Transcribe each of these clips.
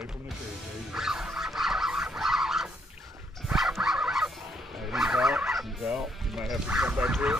away from the tree. There you go. Hey, he's out. He's out. You might have to come back it.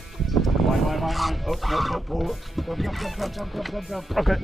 Mine, mine, mine, mine. Oh, no, no, pull it. Come, come, come, come, come, come, come, come. Okay.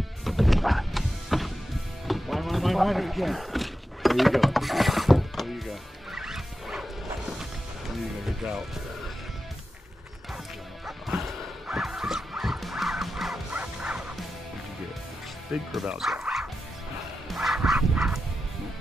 Mine, mine, mine, mine again. There you go. There you go. There you go. He's out. He's out. What'd you get? Big. That's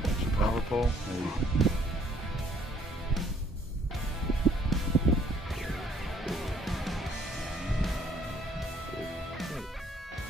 Extra power pole.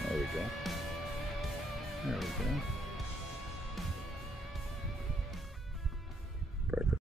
There we go. There we go.